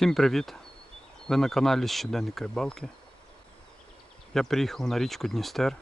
Всім привіт! Ви на каналі Щоденник Рибалки. Я приїхав на річку Дністер,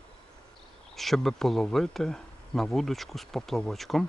щоб половити на вудочку з поплавочком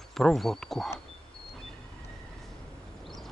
в проводку.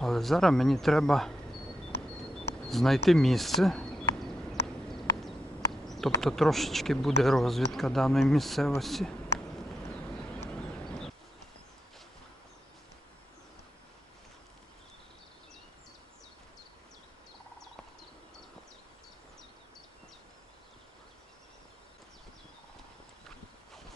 Але зараз мені треба знайти місце. Тобто трошечки буде розвідка даної місцевості.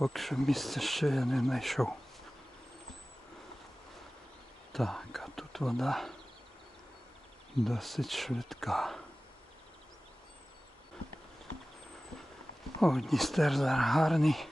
Поки що місце ще я не знайшов. Так, а тут вода досить швидка. О, Дністер зараз гарний.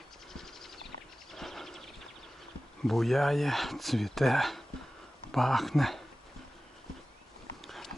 Буяє, цвіте, пахне,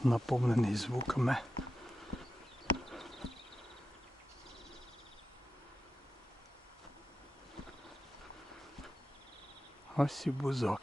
наповнений звуками. Ось і бузок.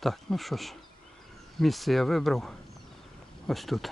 Так, ну що ж, місце я вибрав. Ось тут.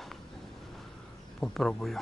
Попробую.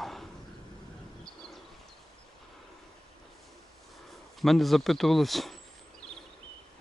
Мене запитувалось,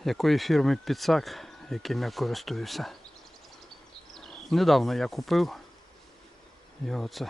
якої фірми підсак, яким я користуюся. Недавно я купив. Його це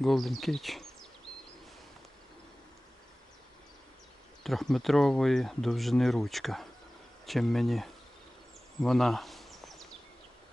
Golden Cage. Трьохметрової довжини ручка. Чим мені вона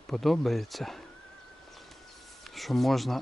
подобається, що можна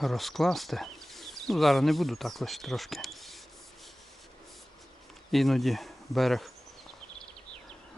розкласти. Ну, зараз не буду так лише трошки. Іноді берег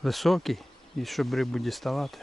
високий і щоб рибу діставати.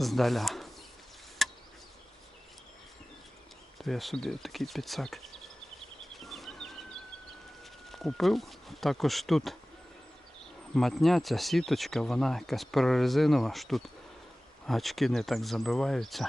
Здаля. То я собі такий підсак купив. Також тут матня, ця сіточка, вона якась прорезинова, аж тут гачки не так забиваються,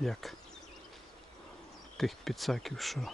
як тих підсаків, що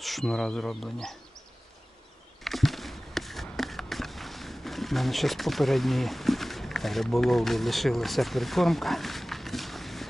з шнура зроблені. У мене ще з попередньої риболовлі лишилася прикормка.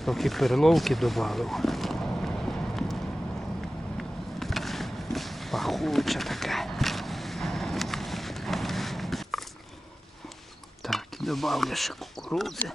Трохи переловки додав. Пахуча така. Так, додав ще кукурудзи.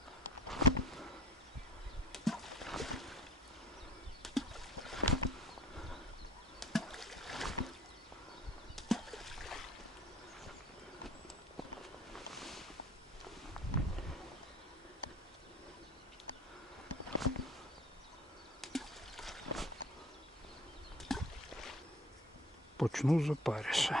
Почну з опариша.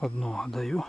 Одного даю.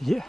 Є.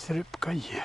Якась рибка є.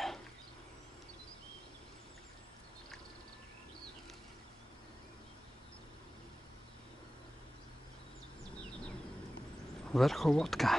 Верховодка,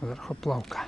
верхоплавка.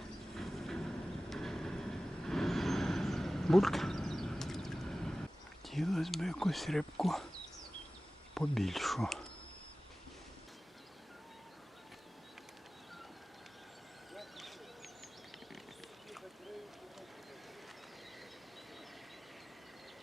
Булька. Хотілося б якусь рибку побільшу.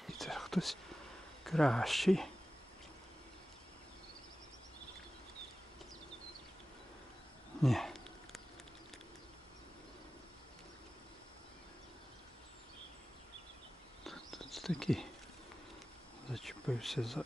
І це хтось кращий. Ні. Тут, такий зачепився за.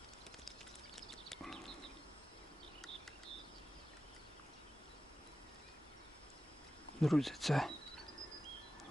Друзі, це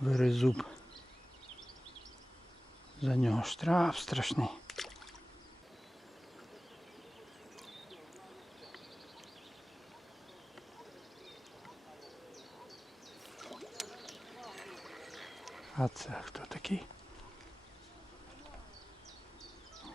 вирезуб. За нього штраф страшний. А це хто такий?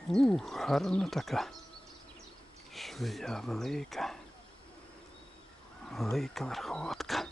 У, гарна така. Швия велика. Велика верховодка.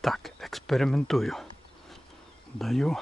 Так, експериментую. Даю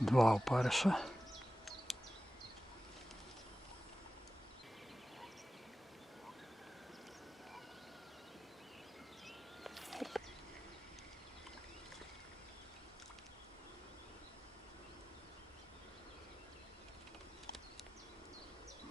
два опариша.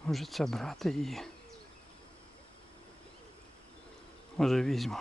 Може це брати і може візьму.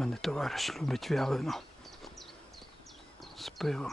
Мене товариш любить вялину з пивом.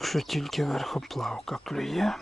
Що тільки верхоплавка клює.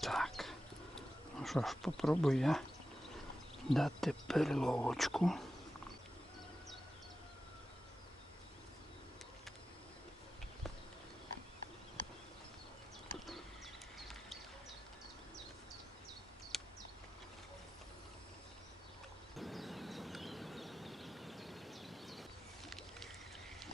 Так. Ну що ж, попробую я дати перловочку.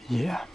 Є.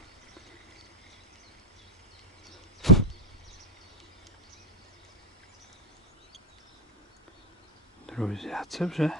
Друзі, а це вже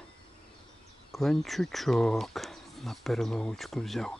кланчучок на перловочку взяв.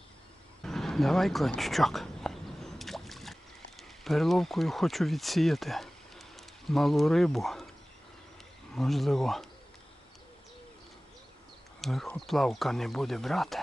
Давай кланчучок. Перловкою хочу відсіяти малу рибу. Можливо, верхоплавка не буде брати.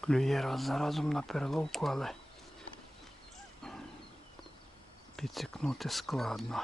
Клює раз за разом на перловку, але підсікнути складно.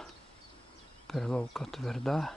Перловка тверда.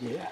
Є.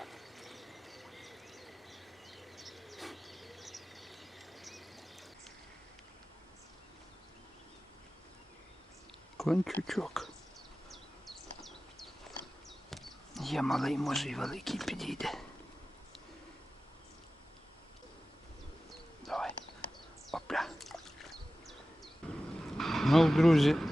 Кончучок. Є малий, може і великий підійде. Давай. Опля. Ну, друзі,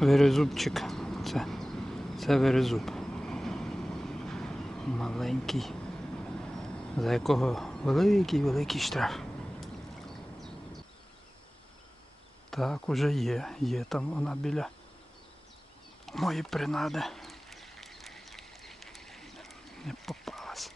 верезубчик. Це, це верезуб. Маленький. За якого великий великий штраф. Так, уже є. Є там вона біля мої принади. Не попалась.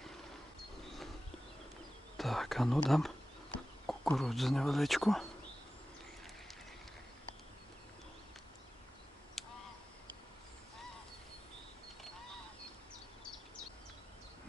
Так, а ну дам кукурудзу невеличку.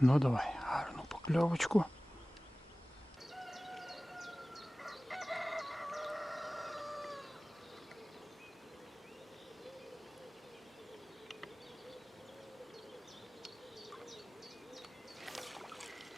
Ну давай, гарну покльовочку.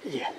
Є.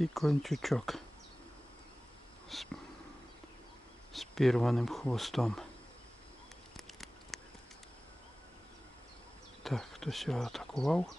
такий кончучок з пірваним хвостом. Так, хтось його атакував.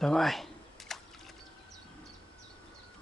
Давай.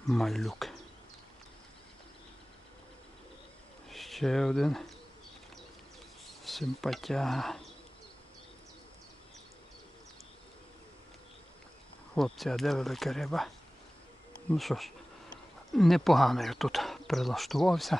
Малюк. Ще один. Симпатяга. Хлопці, а де велика риба? Ну що ж, непогано я тут прилаштувався.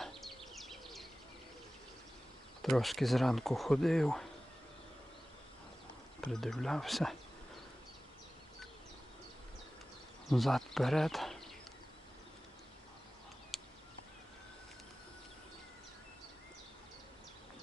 Трошки зранку ходив, придивлявся. Взад вперед.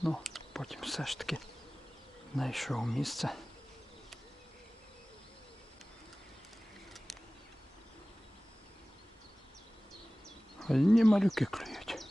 Ну, потім все ж таки знайшов місце. Одні малюки клюють.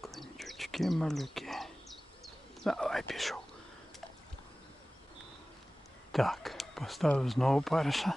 Кончучки малюки. Давай пішов. Так, поставив знову париша.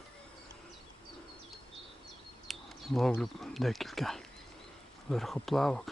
Ловлю декілька верхоплавок.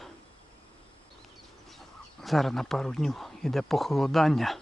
Зараз на пару днів йде похолодання.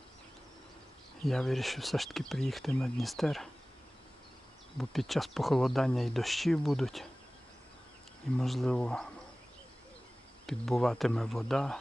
Я вирішив все ж таки приїхати на Дністер, бо під час похолодання і дощі будуть, і можливо підбуватиме вода.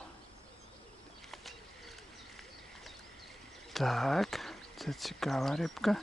Так, це цікава рибка.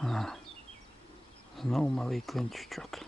А, знову малий клинчучок.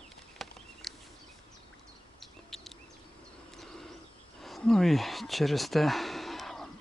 Ну і через те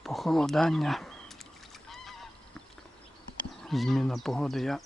похолодання, зміна погоди, я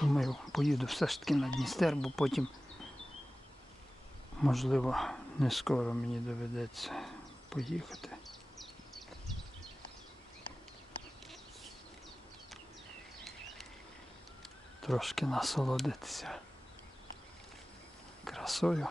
думаю, поїду все ж таки на Дністер, бо потім, можливо, не скоро мені доведеться поїхати. Трошки насолодитися красою.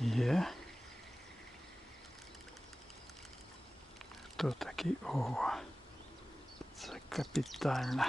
Є. Хто такий? Ого. Це капітально.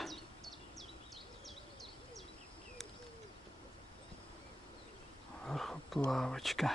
Верхоплавочка.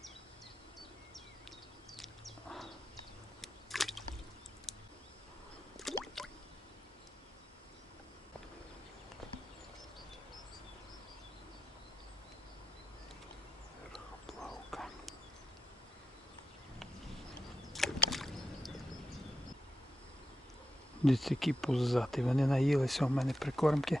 Дивіться, які пузати. Вони наїлися у мене прикормки.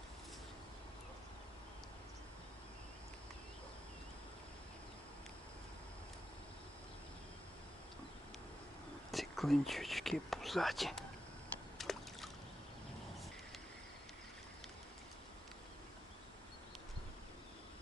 Ці клинчучки пузаті.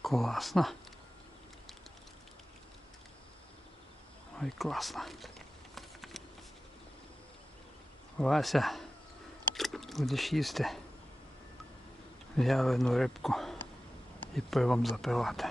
Класно. Ой, класно. Вася, будеш їсти вялену рибку і пивом запивати.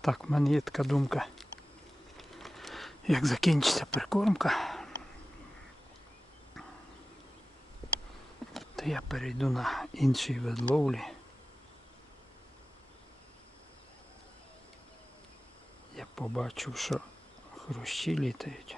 Так, в мене є така думка. Як закінчиться прикормка, то я перейду на інший вид ловлі. Я побачив, що хрущі літають.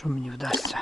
Якщо мені вдасться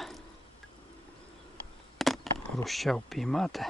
хруща впіймати,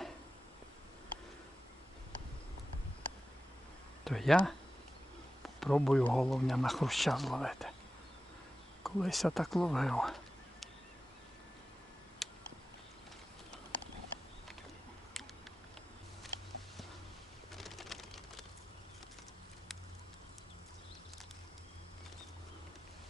то я попробую головня на хруща зловити. Колись я так ловив.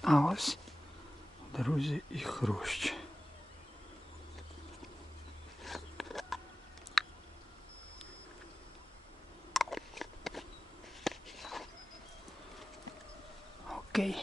А ось, друзі, і хрущ. такий.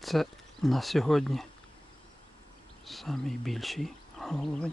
Це на сьогодні самий більший головень.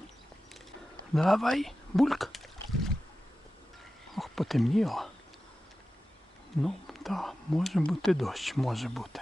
Давай, бульк. Ох, потемніло. Ну, так, може бути дощ, може бути.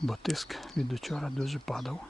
Бо тиск від учора дуже падав.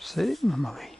Все рівно малий.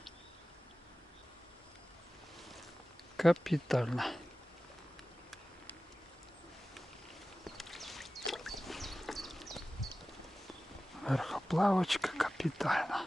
Капітально. Верхоплавочка капітальна.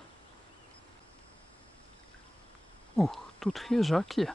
Ух, тут хижак є.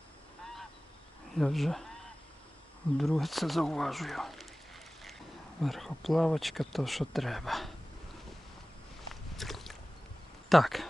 Я вже вдруге це зауважую. Верхоплавочка то, що треба. Так,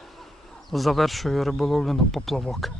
завершую риболовлю на поплавок.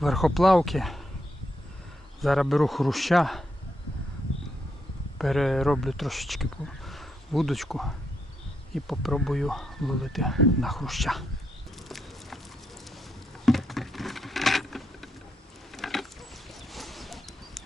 Верхоплавки. Зараз беру хруща, перероблю трошечки вудочку і попробую ловити на хруща.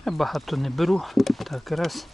Я багато не беру. Так, раз,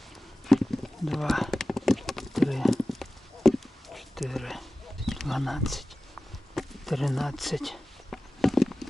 два, три, чотири, дванадцять, тринадцять,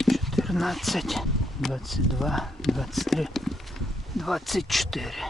чотирнадцять, двадцять два, двадцять три, двадцять чотири.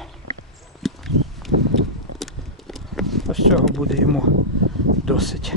Ось цього буде йому досить.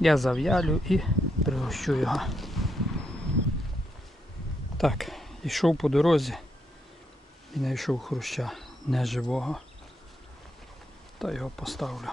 Я зав'ялю і пригощу його. Так, йшов по дорозі і знайшов хруща неживого. Та його поставлю.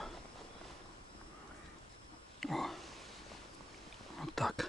О, отак.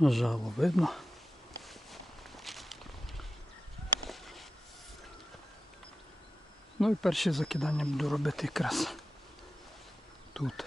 Жало видно. Ну і перші закидання буду робити якраз тут.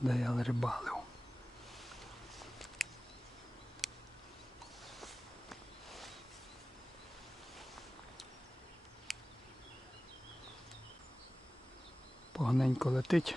Де я рибалив. Поганенько летить.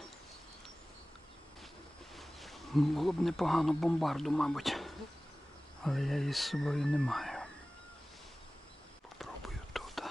Було б непогано бомбарду, мабуть. Але я її з собою не маю. Попробую тут.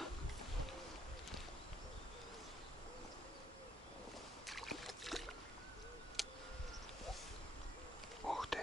Ух ти.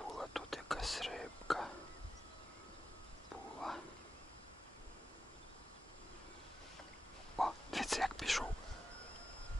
Була тут якась рибка. Була. О, дивіться як пішов.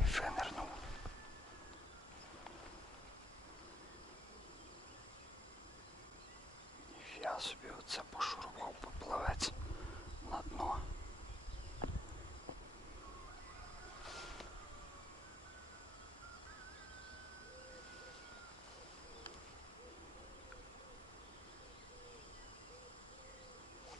І фенернув. Я собі оце пошурував поплавець на дно.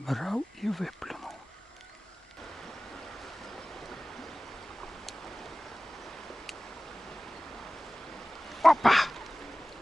Брав і виплюнув. Опа!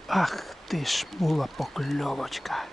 Ах ти ж була покльовочка.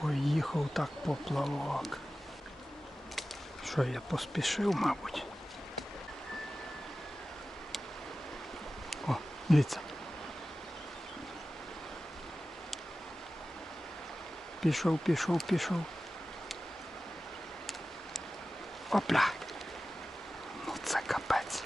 Поїхав так поплавок. Що я поспішив, мабуть. О, дивіться. Пішов, пішов, пішов. Опля. Ну це капець.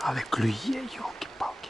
Але клює, йолки-палки.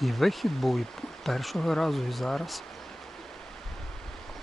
І вихід був і першого разу, і зараз.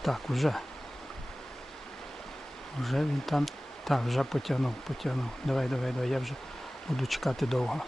Так, уже. Вже він там. Так, вже потягнув, потягнув. Давай, давай, давай, я вже буду чекати довго.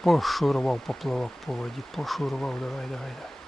Пошурував поплавок по воді, пошурував, давай, давай, давай.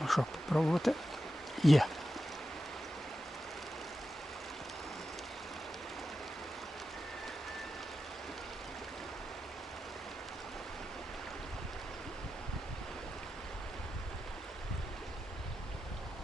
Ну що, попробувати? Є.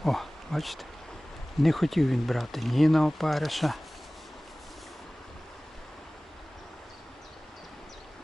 О, бачите, не хотів він брати ні на опариша,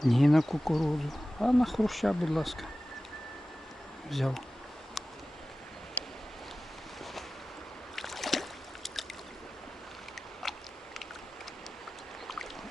ні на кукурузу, а на хруща, будь ласка, взяв.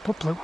Поплив.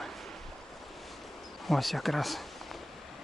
Ось якраз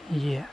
є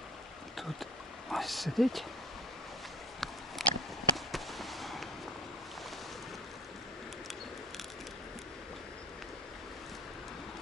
тут ось сидить.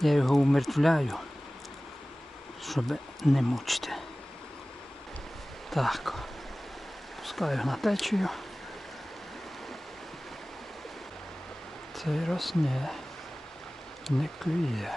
Я його умертвляю, щоб не мучити. Так, пускаю на течію. Цей раз не, не клює.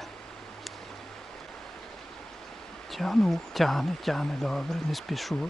Тягну, тягне, тягне, добре, не спішу.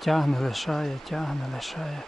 Тягне, лишає, тягне, лишає.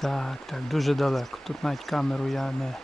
Так, так, дуже далеко. Тут навіть камеру я не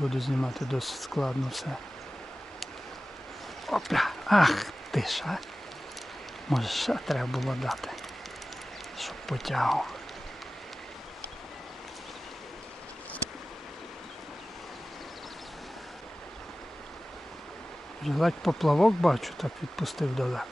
буду знімати досить складно все. Опля! Ах ти ж, а! Може ще треба було дати, щоб потягав. Ледь поплавок бачу, так відпустив далеко.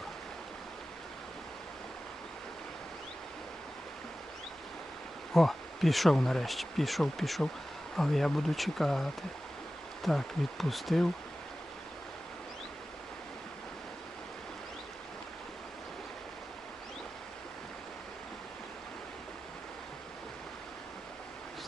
О, пішов нарешті, пішов, пішов. Але я буду чекати. Так, відпустив.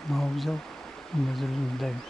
Знову взяв. Не зрозумів, де він.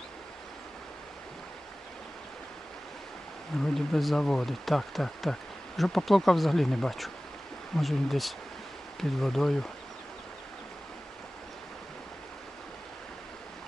Вроді би заводить. Так, так, так. Вже поплавка взагалі не бачу. Може він десь під водою.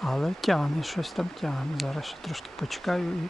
Але тягне, щось там тягне. Зараз ще трошки почекаю і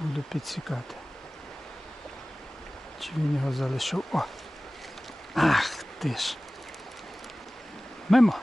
буду підсікати. Чи він його залишив? О! Ах ти ж! Мимо!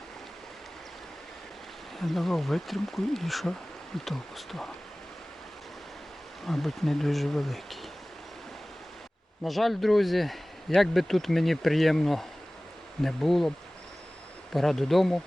Я давав витримку і що і толку з того. Мабуть, не дуже великий. На жаль, друзі, як би тут мені приємно не було, пора додому.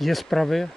Є справи.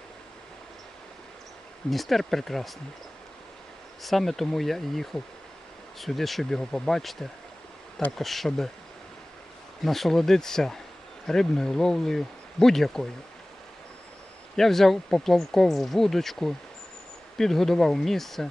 Дністер прекрасний. Саме тому я і їхав сюди, щоб його побачити. Також, щоб насолодитися рибною ловлею, будь-якою. Я взяв поплавкову вудочку, підгодував місце,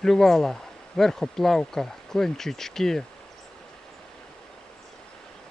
плювала верхоплавка, клинчучки,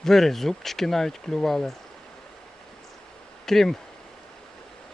виризубчики навіть клювали. Крім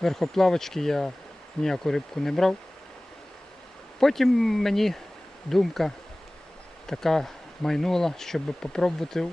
верхоплавочки я ніяку рибку не брав. Потім мені думка така майнула, щоб попробувати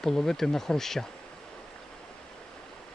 половити на хруща.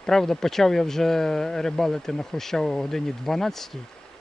Правда, почав я вже рибалити на хруща о годині 12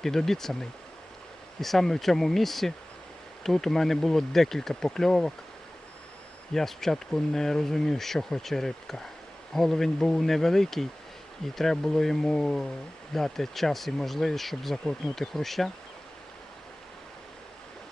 під обід. І саме в цьому місці тут у мене було декілька покльовок. Я спочатку не розумів, що хоче рибка. Головень був невеликий і треба було йому дати час і можливість, щоб закотнути хруща.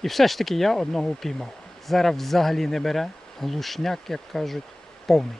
І все ж таки я одного впіймав. Зараз взагалі не бере, глушняк, як кажуть, повний.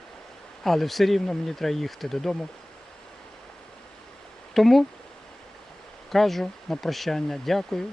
Але все рівно мені треба їхати додому. Тому кажу на прощання, дякую,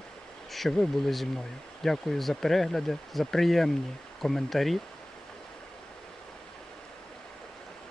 що ви були зі мною. Дякую за перегляди, за приємні коментарі.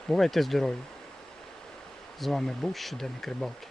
Бувайте здорові! З вами був щоденник рибалки.